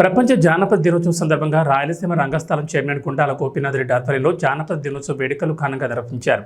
ప్రపంచ జానపద దినోత్సవం సందర్భంగా రాయలసీమ రంగస్థలం చైర్మన్ గుండాల గోపీనాథ్ రెడ్డి ఆధ్వర్యంలో జానపద దినోత్సవ వేడుకలు ఘనంగా నిర్వహించారు.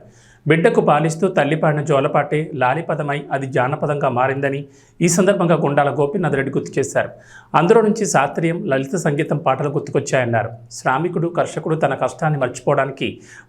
బిడ్డకు పాలిస్తూ తల్లిపాడిన జోలపాటే లాలిపదమై అది జానపదంగా మారిందని ఈ సందర్భంగా గుండాల గోపీనాథ్ రెడ్డి గుర్తు చేశారు. అందులో నుంచి శాస్త్రీయం లలిత సంగీతం పాటలు గుర్తుకొచ్చాయన్నారు. శ్రామికుడు కర్షకుడు తన కష్టాన్ని మర్చిపోవడానికి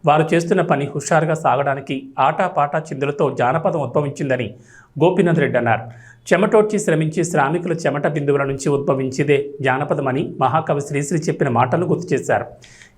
వారు చేస్తున్న పని హుషారుగా సాగడానికి ఆటా పాట చిందులతో జానపదం ఉద్భవించిందని గోపీనాథ్ రెడ్డి అన్నారు. చెమటోడ్చి శ్రమించి శ్రామికుల చెమట బిందువుల నుంచి ఉద్భవించిదే జానపదమని మహాకవి శ్రీశ్రీ చెప్పిన మాటలను గుర్తు చేశారు.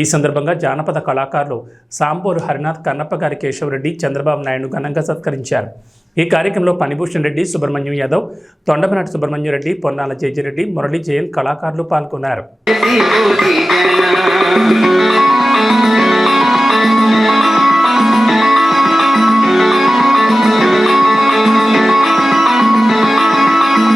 ఈ సందర్భంగా జానపద కళాకారులు సాంబోరు హరినాథ్ కన్నప్ప గారి కేశవరెడ్డి చంద్రబాబు నాయుడు ఘనంగా సత్కరించారు. ఈ కార్యక్రమంలో పనిభూషణ్ రెడ్డి సుబ్రహ్మణ్యం యాదవ్ తొండమనాటి సుబ్రహ్మణ్యం రెడ్డి పొన్నాల జయజిరెడ్డి మురళీ జయన్ కళాకారులు పాల్గొన్నారు.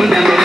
remember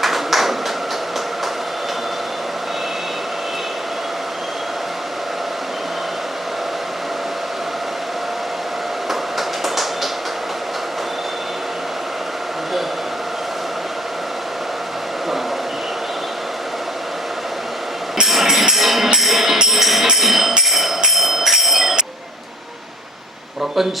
ప్రపంచ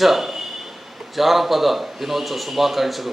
జానపద దినోత్సవ శుభాకాంక్షలు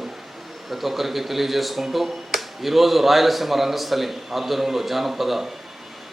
ప్రతి ఒక్కరికి తెలియజేసుకుంటూ ఈరోజు రాయలసీమ రంగస్థలి ఆధ్వర్యంలో జానపద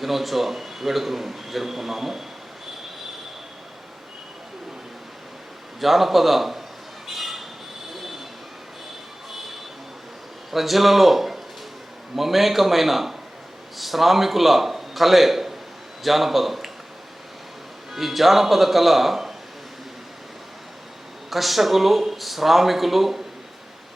దినోత్సవ వేడుకలను జరుపుకున్నాము. జానపద ప్రజలలో మమేకమైన శ్రామికుల కళే జానపదం. ఈ జానపద కళ కర్షకులు శ్రామికులు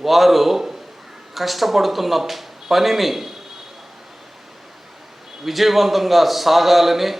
వారు కష్టపడుతున్న పనిని విజయవంతంగా సాగాలని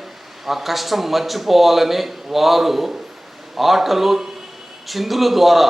ఆ కష్టం మర్చిపోవాలని వారు ఆటలు చిందుల ద్వారా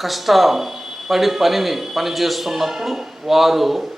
కష్టపడి పనిని పనిచేస్తున్నప్పుడు వారు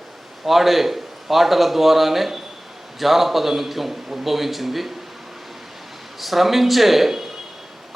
పాడే పాటల ద్వారానే జానపద నృత్యం ఉద్భవించింది. శ్రమించే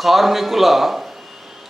కార్మికుల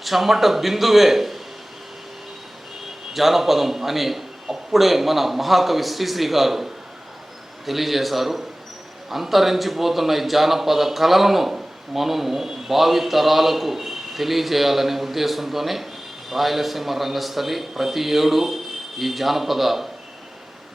చెమట బిందువే జానపదం అని అప్పుడే మన మహాకవి శ్రీశ్రీ గారు తెలియజేశారు. అంతరించిపోతున్న ఈ జానపద కళలను మనము భావి తరాలకు తెలియజేయాలనే ఉద్దేశంతోనే రాయలసీమ రంగస్థలి ప్రతి ఏడు ఈ జానపద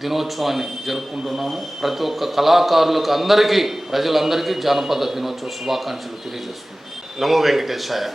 దినోత్సవాన్ని జరుపుకుంటున్నాము. ప్రతి ఒక్క కళాకారులకు అందరికీ ప్రజలందరికీ జానపద దినోత్సవ శుభాకాంక్షలు తెలియజేస్తున్నాం. నమో వెంకటేశాయ.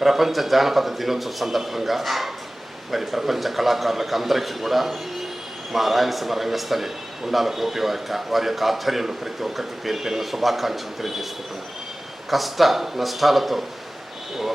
ప్రపంచ జానపద దినోత్సవం సందర్భంగా మరి ప్రపంచ కళాకారులకు అందరికీ కూడా మా రాయలసీమ రంగస్థలి ఉండాల గోపి వారి యొక్క వారి యొక్క ఆధ్వర్యంలో ప్రతి ఒక్కరికి పేరు పేరున శుభాకాంక్షలు తెలియజేసుకుంటున్నాం. కష్ట నష్టాలతో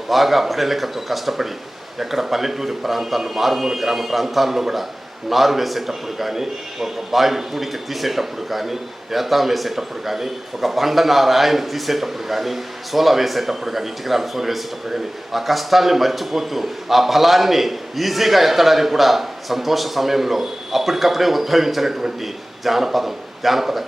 బాగా బడలికతో కష్టపడి ఎక్కడ పల్లెటూరు ప్రాంతాల్లో మారుమూల గ్రామ ప్రాంతాల్లో కూడా నారు వేసేటప్పుడు కానీ ఒక బావి పూడికి తీసేటప్పుడు కానీ ఏతాం వేసేటప్పుడు కానీ ఒక బండ రాయిని తీసేటప్పుడు కానీ సోల వేసేటప్పుడు కానీ ఇటుకరాలు సోల వేసేటప్పుడు కానీ ఆ కష్టాల్ని మర్చిపోతూ ఆ బలాన్ని ఈజీగా ఎత్తడానికి కూడా సంతోష సమయంలో అప్పటికప్పుడే ఉద్భవించినటువంటి జానపదం జానపద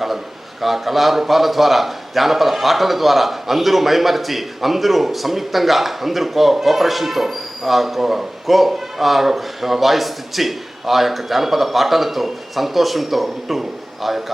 కళలు. ఆ కళారూపాల ద్వారా జానపద పాటల ద్వారా అందరూ మైమరిచి అందరూ సంయుక్తంగా అందరూ కో కోఆపరేషన్తో కో- వాయిస్ ఇచ్చి ఆ యొక్క జానపద పాటలతో సంతోషంతో ఉంటూ ఆ యొక్క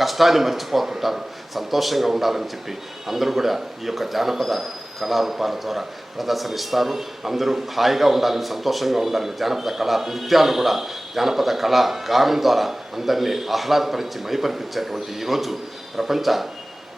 కష్టాన్ని మర్చిపోతుంటారు. సంతోషంగా ఉండాలని చెప్పి అందరూ కూడా ఈ యొక్క జానపద కళారూపాల ద్వారా ప్రదర్శనిస్తారు. అందరూ హాయిగా ఉండాలని సంతోషంగా ఉండాలని జానపద కళా నృత్యాలు కూడా జానపద కళా గానం ద్వారా అందరినీ ఆహ్లాదపరిచి మైపరిపించేటువంటి ఈరోజు ప్రపంచ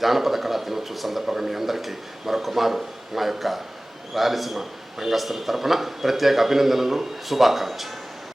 జానపద కళా దినోత్సవ సందర్భంగా మీ అందరికీ మరొకమారు మా యొక్క రాయలసీమ రంగస్థల తరఫున ప్రత్యేక అభినందనలు శుభాకాంక్షలు.